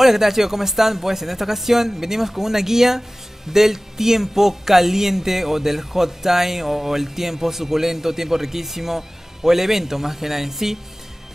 Hola, ¿qué tal chicos? ¿Cómo están? Pues en esta ocasión venimos con una guía del tiempo caliente o del hot time o, el tiempo suculento, tiempo riquísimo o el evento más que nada en sí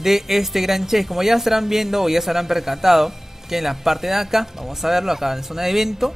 de este gran chase. Como ya estarán viendo o ya se habrán percatado que en la parte de acá, vamos a verlo acá en la zona de evento,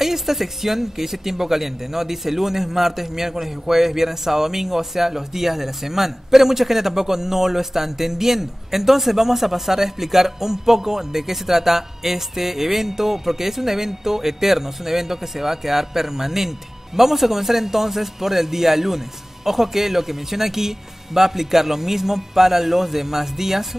hay esta sección que dice tiempo caliente, ¿no? Dice lunes, martes, miércoles y jueves, viernes, sábado, domingo, o sea, los días de la semana. Pero mucha gente tampoco no lo está entendiendo. Entonces vamos a pasar a explicar un poco de qué se trata este evento, porque es un evento eterno, es un evento que se va a quedar permanente. Vamos a comenzar entonces por el día lunes. Ojo que lo que menciona aquí va a aplicar lo mismo para los demás días.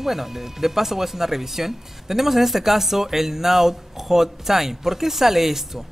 Bueno, de, paso voy a hacer una revisión. Tenemos en este caso el Now Hot Time. ¿Por qué sale esto?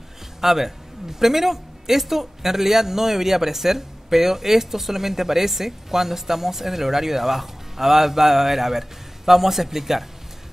A ver, primero, esto en realidad no debería aparecer, pero esto solamente aparece cuando estamos en el horario de abajo. A ver, a ver, vamos a explicar.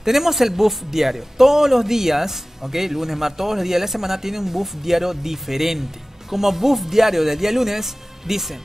Tenemos el buff diario. Todos los días, ok, lunes, martes, todos los días de la semana tiene un buff diario diferente. Como buff diario del día lunes, dicen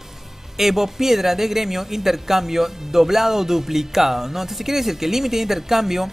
Evo Piedra de gremio, intercambio doblado duplicado. Entonces quiere decir que el límite de intercambio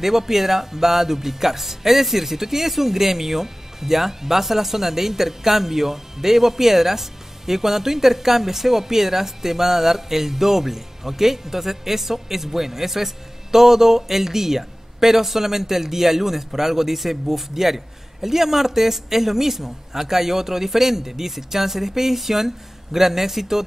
de Evo Piedra va a duplicarse. Es decir, si tú tienes un gremio ya vas a la zona de intercambio de Evo Piedras y cuando tú intercambies Evo Piedras te van a dar el doble, ¿ok? Entonces eso es bueno, eso es todo el día, pero solamente el día lunes, por algo dice buff diario. El día martes es lo mismo, acá hay otro diferente, dice chance de expedición, gran éxito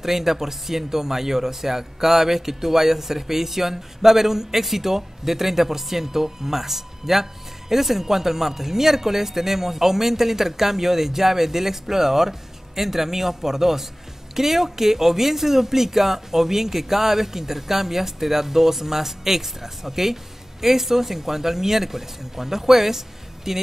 30% mayor, o sea, cada vez que tú vayas a hacer expedición va a haber un éxito de 30% más, ¿ya? Eso es en cuanto al martes. El miércoles tenemos aumenta el intercambio de llave del explorador entre amigos por 2. Creo que o bien se duplica o bien que cada vez que intercambias te da dos más extras, ¿ok? Esto es en cuanto al miércoles. En cuanto al jueves, tiene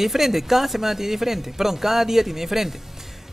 diferente. Cada semana tiene diferente. Perdón, cada día tiene diferente.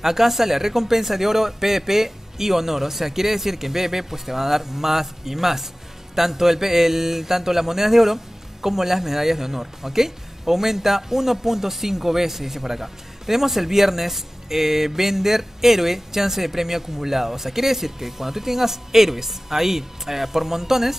Acá sale recompensa de oro, PvP y honor. O sea, quiere decir que en PvP pues te van a dar más y más. Tanto, el, el, tanto las monedas de oro como las medallas de honor, ¿ok? Aumenta 1.5 veces, dice por acá. Tenemos el viernes eh, vender héroe, chance de premio acumulado. O sea, quiere decir que cuando tú tengas héroes ahí eh, por montones,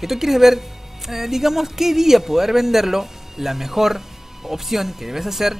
que tú quieres ver, eh, digamos, qué día poder venderlo, la mejor opción que debes hacer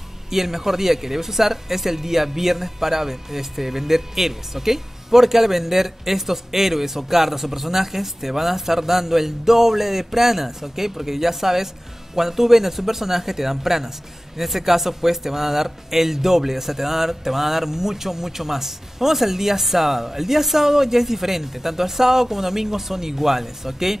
y el mejor día que debes usar es el día viernes para este, vender héroes, ¿ok? Porque al vender estos héroes o cartas o personajes te van a estar dando el doble de pranas, ¿ok? Porque ya sabes cuando tú vendes su personaje te dan pranas. En este caso pues te van a dar el doble, o sea, te van a dar, te van a dar mucho, mucho más. Vamos al día sábado. El día sábado ya es diferente, tanto el sábado como el domingo son iguales, ¿ok?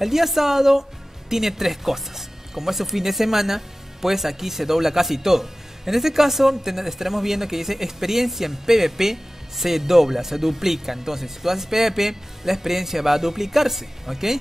El día sábado tiene tres cosas. Como es su fin de semana, pues aquí se dobla casi todo. En este caso estaremos viendo que dice experiencia en PvP se dobla, se duplica. Entonces, si tú haces PvP, la experiencia va a duplicarse, ¿ok?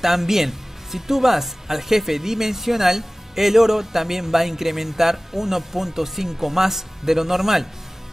También si tú vas al jefe dimensional, el oro también va a incrementar 1.5 más de lo normal.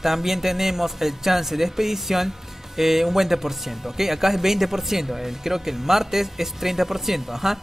También tenemos el chance de expedición eh, un 20%, ¿ok? Acá es 20%, creo que el martes es 30%, ajá.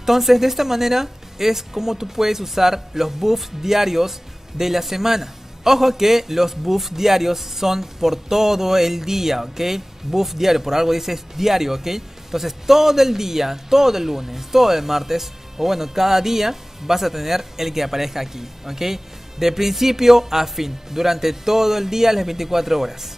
Entonces de esta manera es como tú puedes usar los buffs diarios de la semana. Ojo que los buffs diarios son por todo el día, ¿ok? Buff diario, por algo dices diario, ¿ok? Entonces todo el día, todo el lunes, todo el martes, o bueno, cada día vas a tener el que aparezca aquí, ¿ok? De principio a fin, durante todo el día, las 24 horas.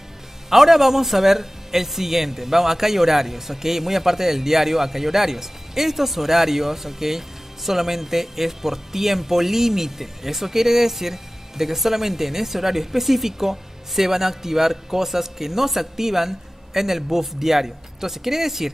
Ahora vamos a ver el siguiente. Vamos, acá hay horarios, ¿ok? Muy aparte del diario, acá hay horarios. Estos horarios, ¿ok? Solamente es por tiempo límite. Eso quiere decir de que solamente en ese horario específico se van a activar cosas que no se activan en el buff diario. Entonces quiere decir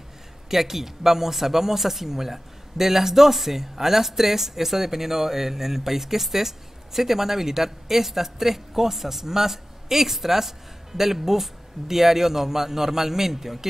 que aquí vamos a, vamos a simular. De las 12 a las 3, eso dependiendo en, el país que estés, se te van a habilitar estas tres cosas más extras del buff diario normalmente, ¿ok?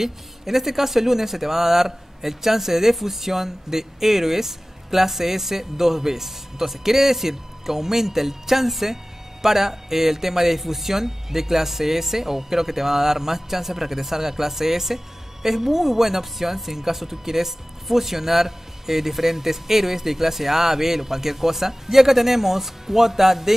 En este caso el lunes se te va a dar el chance de difusión de héroes clase S dos veces. Entonces quiere decir que aumenta el chance para el tema de difusión de clase S o creo que te van a dar más chance para que te salga clase S es muy buena opción si en caso tú quieres fusionar eh, diferentes héroes de clase A, B o cualquier cosa. Y acá tenemos cuota de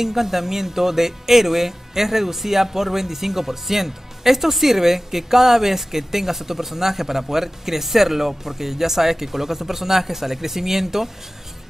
encantamiento de héroe es reducida por 25%. Esto sirve que cada vez que tengas a tu personaje para poder crecerlo, porque ya sabes que colocas tu personaje, sale crecimiento,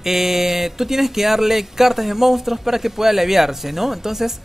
eh, tú tienes que darle cartas de monstruos para que pueda aliviarse, ¿no? Entonces,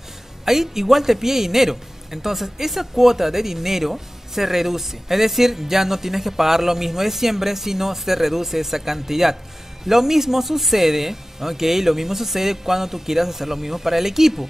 ahí igual te pide dinero. Entonces, esa cuota de dinero se reduce. Es decir, ya no tienes que pagar lo mismo de siempre, sino se reduce esa cantidad. Lo mismo sucede, ok, lo mismo sucede cuando tú quieras hacer lo mismo para el equipo.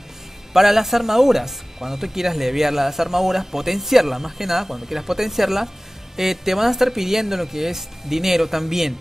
Para las armaduras, cuando tú quieras leviar las armaduras, potenciarlas más que nada, cuando quieras potenciarlas, eh, te van a estar pidiendo lo que es dinero también.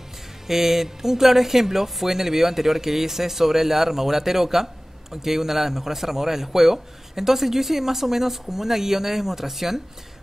Eh, un claro ejemplo fue en el video anterior que hice sobre la armadura Teroka, que una de las mejores armaduras del juego. Entonces yo hice más o menos como una guía, una demostración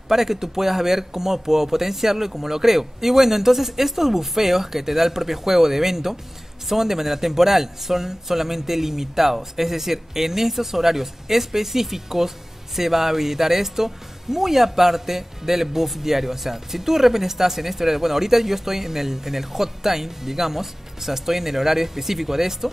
para que tú puedas ver cómo puedo potenciarlo y cómo lo creo. Y bueno, entonces estos bufeos que te da el propio juego de evento son de manera temporal, son solamente limitados. Es decir, en estos horarios específicos se va a habilitar esto muy aparte del buff diario. O sea, si tú de repente estás en este horario, bueno, ahorita yo estoy en el, en el hot time, digamos, o sea, estoy en el horario específico de esto,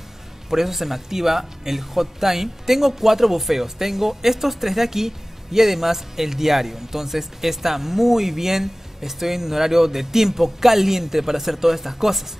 por eso se me activa el hot time. Tengo cuatro bufeos, tengo estos tres de aquí y además el diario. Entonces está muy bien, estoy en un horario de tiempo caliente para hacer todas estas cosas.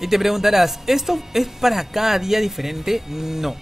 Y te preguntarás, ¿esto es para cada día diferente? No.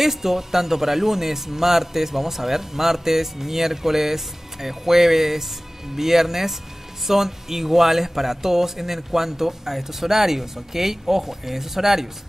Esto tanto para lunes, martes, vamos a ver, martes, miércoles, eh, jueves, viernes, son iguales para todos en el cuanto a estos horarios, ¿ok? Ojo, en esos horarios.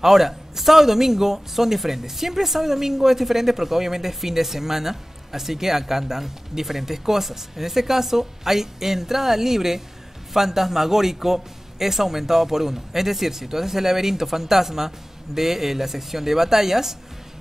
Ahora, sábado y domingo son diferentes. Siempre sábado y domingo es diferente porque obviamente es fin de semana. Así que acá dan diferentes cosas. En este caso hay entrada libre fantasmagórico es aumentado por uno. Es decir, si tú haces el laberinto fantasma de eh, la sección de batallas,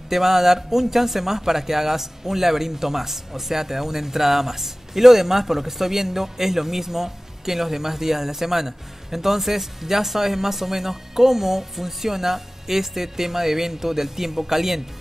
te van a dar un chance más para que hagas un laberinto más. O sea, te da una entrada más. Y lo demás, por lo que estoy viendo, es lo mismo que en los demás días de la semana. Entonces ya sabes más o menos cómo funciona este tema de evento del tiempo caliente.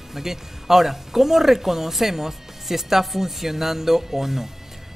Ahora, ¿cómo reconocemos si está funcionando o no?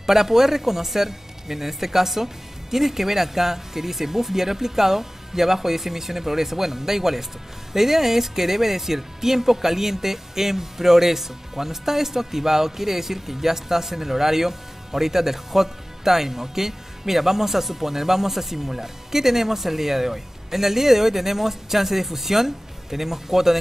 Para poder reconocer, en este caso, tienes que ver acá que dice buff diario aplicado y abajo dice misión de progreso. Bueno, da igual esto. La idea es que debe decir tiempo caliente en progreso. Cuando está esto activado, quiere decir que ya estás en el horario ahorita del hot time, ¿ok? Mira, vamos a suponer, vamos a simular. ¿Qué tenemos el día de hoy? En el día de hoy tenemos chance de fusión, tenemos cuota de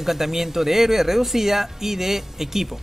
encantamiento de héroe reducida y de equipo.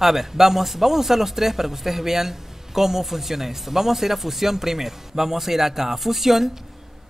A ver, vamos, vamos a usar los tres para que ustedes vean cómo funciona esto. Vamos a ir a fusión primero. Vamos a ir acá a fusión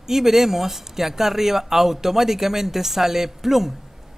y veremos que acá arriba automáticamente sale plum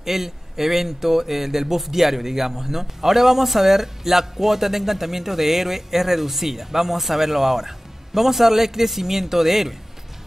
el evento del buff diario digamos no ahora vamos a ver la cuota de encantamiento de héroe es reducida. Vamos a verlo ahora. Vamos a darle crecimiento de héroe.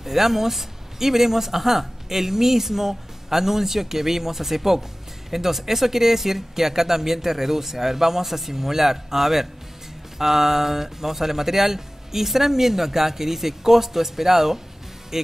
Le damos y veremos ajá el mismo anuncio que vimos hace poco. Entonces eso quiere decir que acá también te reduce. A ver vamos a simular. A ver Ah, vamos a darle material. Y estarán viendo acá que dice costo esperado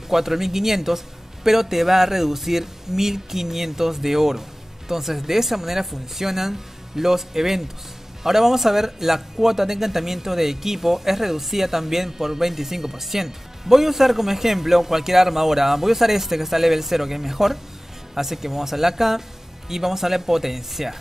4500, eh, pero te va a reducir 1500 de oro. Entonces de esa manera funcionan los eventos. Ahora vamos a ver la cuota de encantamiento de equipo es reducida también por 25%. Voy a usar como ejemplo cualquier armadura. Voy a usar este que está level 0 que es mejor. Así que vamos a darle acá y vamos a darle potenciar.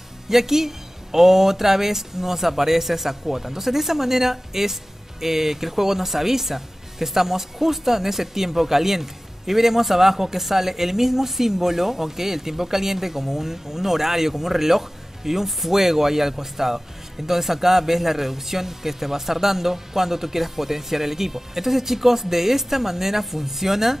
Y aquí otra vez nos aparece esa cuota. Entonces de esa manera es eh, que el juego nos avisa que estamos justo en ese tiempo caliente. Y veremos abajo que sale el mismo símbolo, ok, el tiempo caliente como un, un horario, como un reloj y un fuego ahí al costado. Entonces acá ves la reducción que te va a estar dando cuando tú quieres potenciar el equipo. Entonces chicos, de esta manera funciona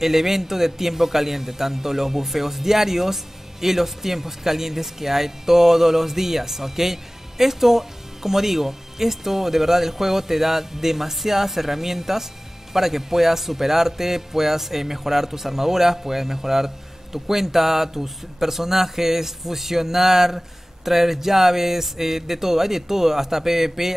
el evento de tiempo caliente. Tanto los bufeos diarios y los tiempos calientes que hay todos los días, ¿ok? Esto, como digo, esto de verdad el juego te da demasiadas herramientas para que puedas superarte, puedas eh, mejorar tus armaduras, puedas mejorar tu cuenta, tus personajes, fusionar, traer llaves, eh, de todo, hay de todo, hasta PvP.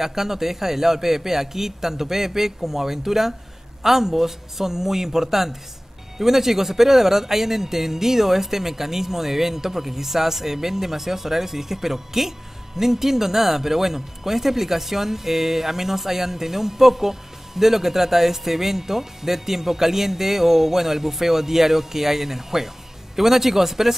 Acá no te deja de lado el PvP, aquí tanto PvP como aventura, ambos son muy importantes. Y bueno chicos, espero de verdad hayan entendido este mecanismo de evento porque quizás eh, ven demasiados horarios y dije, pero ¿qué? No entiendo nada, pero bueno, con esta explicación eh, a menos hayan entendido un poco de lo que trata este evento de tiempo caliente o bueno, el bufeo diario que hay en el juego. Y bueno chicos, espero les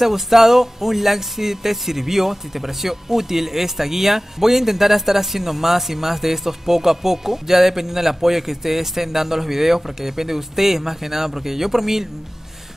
haya gustado, un like si te sirvió, si te pareció útil esta guía. Voy a intentar estar haciendo más y más de estos poco a poco, ya dependiendo del apoyo que ustedes estén dando a los videos, porque depende de ustedes más que nada, porque yo por mí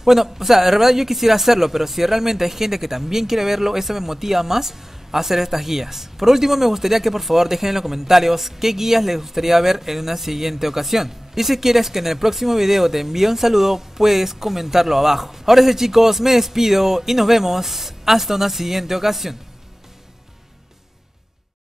Bueno, o sea, de verdad yo quisiera hacerlo, pero si realmente hay gente que también quiere verlo, eso me motiva más hacer estas guías. Por último, me gustaría que por favor dejen en los comentarios qué guías les gustaría ver en una siguiente ocasión. Y si quieres que en el próximo video te envíe un saludo, puedes comentarlo abajo. Ahora sí chicos, me despido y nos vemos hasta una siguiente ocasión.